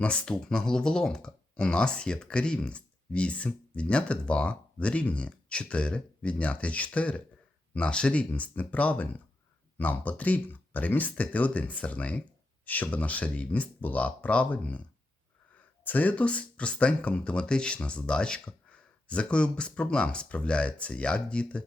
Наступна головоломка. У нас є така рівність. 8 відняти 2 дорівнює 4 відняти 4. Наша рівність неправильна. Нам потрібно перемістити один сірник, щоб наша рівність була правильною. Це є досить простенька математична задачка, з якою без проблем справляються як діти,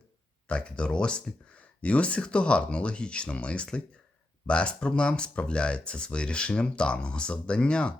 так і дорослі. І усі, хто гарно логічно мислить, без проблем справляється з вирішенням даного завдання.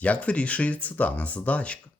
Як вирішується дана задачка?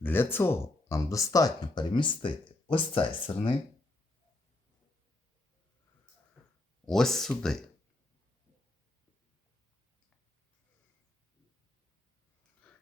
Для цього нам достатньо перемістити ось цей сирник ось сюди.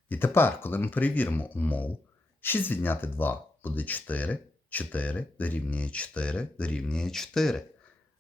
І тепер, коли ми перевіримо умову, 6 відняти 2 буде 4, 4 дорівнює 4 дорівнює 4.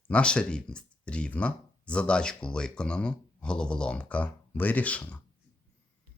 Наша рівність рівна, задачку виконано, головоломка вирішена.